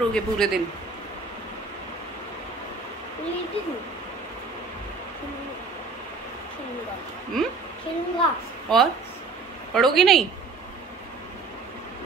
करोगे पूरे दिन। खेलूँगा। हम्म? और? पढ़ोगी नहीं?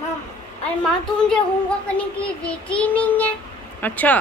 माँ अरे माँ तो मुझे होमवर्क करने के लिए देती ही नहीं है। अच्छा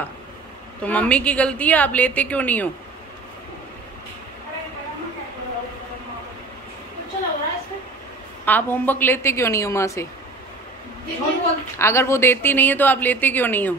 तो हाँ। मम्मी की गलती है आप लेते क्यों नहीं हो? आप होमवर्क लेते क्यों नहीं हो माँ से? अगर वो देती नहीं है तो आप लेते क्यों नहीं हो?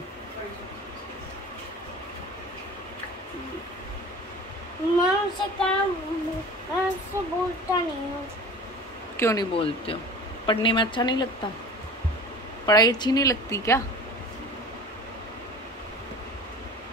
मैं मैं उससे बोलता नहीं हूँ। क्यों नहीं बोलते हो? पढ़ने में अच्छा नहीं लगता? पढ़ाई अच्छी नहीं लगती क्या?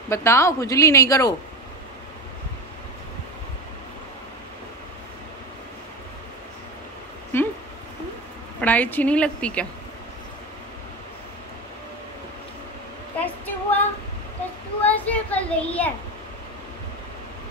बताओ खुजली नहीं करो। हम्म? पढ़ाई अच्छी नहीं लगती क्या? से कर रही है।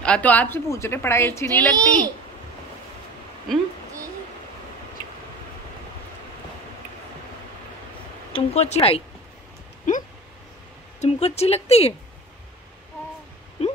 आ, तो आपसे पूछ रहे पढ़ाई अच्छी नहीं लगती? हम्म? तुमको अच्छी आई हम्म? तुमको अच्छी लगती है? हम्म?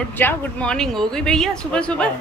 उठ जाओ गुड मॉर्निंग हो गई भैया सुबह सुबह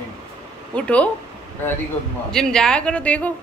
उठो। वेरी गुड मॉर्निंग जिम जाया करो, देखो।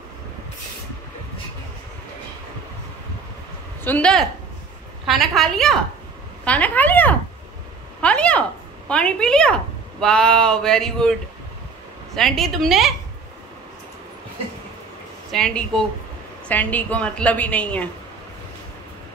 सुंदर, खाना खा लिया? खाना खा लिया? खा लिया? पानी पी लिया? वाह वेरी गुड सैंडी, तुमने? सैंडी को सैंडी को मतलब ही नहीं है।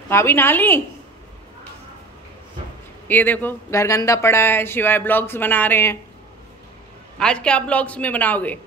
भाभी, नहा ली? ये देखो, घर गंदा पड़ा है, शिवाय ब्लॉग्स बना रहे हैं। आज क्या ब्लॉग्स में बनाओगे?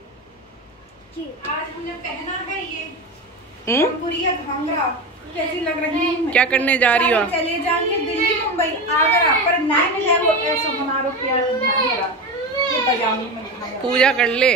आज मुझे पहना है ये गुड़िया घाघरा? कैसी लग रही है? क्या करने जा रही हो? आप? चले जाएँगे दिल्ली मुंबई आगरा पर नाइन है वो ऐसा पूजा कर ले।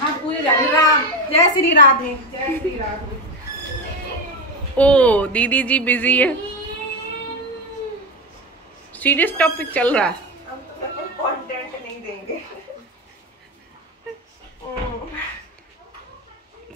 हाँ पूरे जा रही राम जय श्री राधे। जय श्री राधे। ओ दीदी जी बिज़ी है। सीरियस टॉपिक चल रहा है हम तो कंटेंट नहीं देंगे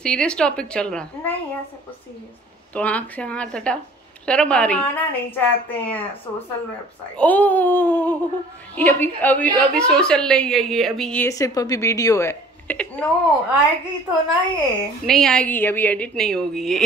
सीरियस टॉपिक चल रहा। है नहीं ऐसा कुछ सीरियस तो आँख से हाथ हटा शर्म आ रही। आना नहीं चाहते हैं सोशल वेबसाइट। ओ ये अभी अभी अभी सोशल नहीं है ये अभी ये सिर्फ़ अभी वीडियो है। नो no, आएगी तो ना ये। नहीं आएगी अभी एडिट नहीं होगी ये।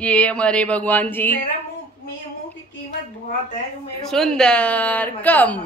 ये हमारे भगवान जी। मेरा मुँह मुँह की कीमत बहुत है जो मेरे सुंदर कम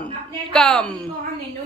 कम। तो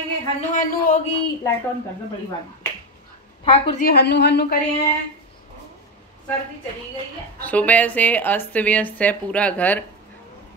कराएँगे हन्नू हन्नू होगी। लाइट ऑन कर दो, बड़ी बात। ठाकुर जी हन्नू हन्नू करे हैं। सर्दी चली गई है। सुबह से अस्त व्यस्त है पूरा घर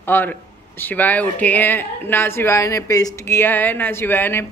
और शिवाय उठे हैं। ना शिवाय ने पेस्ट किया है, ना शिवाय ने,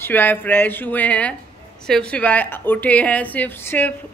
शिवाय फ्रेश हुए हैं। सिर्फ़ शिवाय उठे हैं, सिर्फ़ सिर्फ़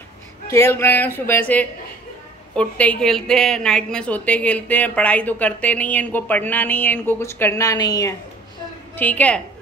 खेल रहे हैं। सुबह से उठते ही खेलते हैं नाइट में सोते खेलते हैं। पढ़ाई तो करते नहीं है, इनको पढ़ना नहीं है, इनको कुछ करना नहीं है। ठीक है?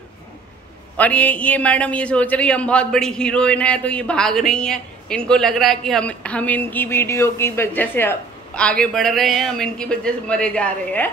और ये ये मैडम ये सोच रही हम बहुत बड़ी हीरोइन है तो ये भाग रही हैं। इनको लग रहा है कि हम हम इनकी वीडियो की वजह से आगे बढ़ रहे हैं हम इनकी वजह से मरे जा रहे हैं।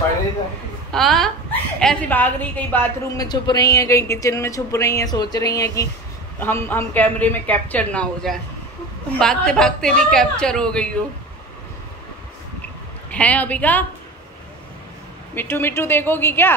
पढ़े जा हाँ ऐसे भाग रही कहीं बाथरूम में छुप रही हैं कहीं किचन में छुप रही हैं सोच रही हैं कि हम हम कैमरे में कैप्चर ना हो जाए। तुम भागते भागते भी कैप्चर हो गई हो। हैं अभी का? मिट्टू मिट्टू देखोगी क्या?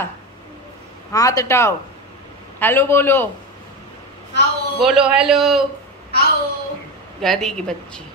हाथ हटाओ। हेलो बोलो। बोलो हेलो। गधी की बच्ची।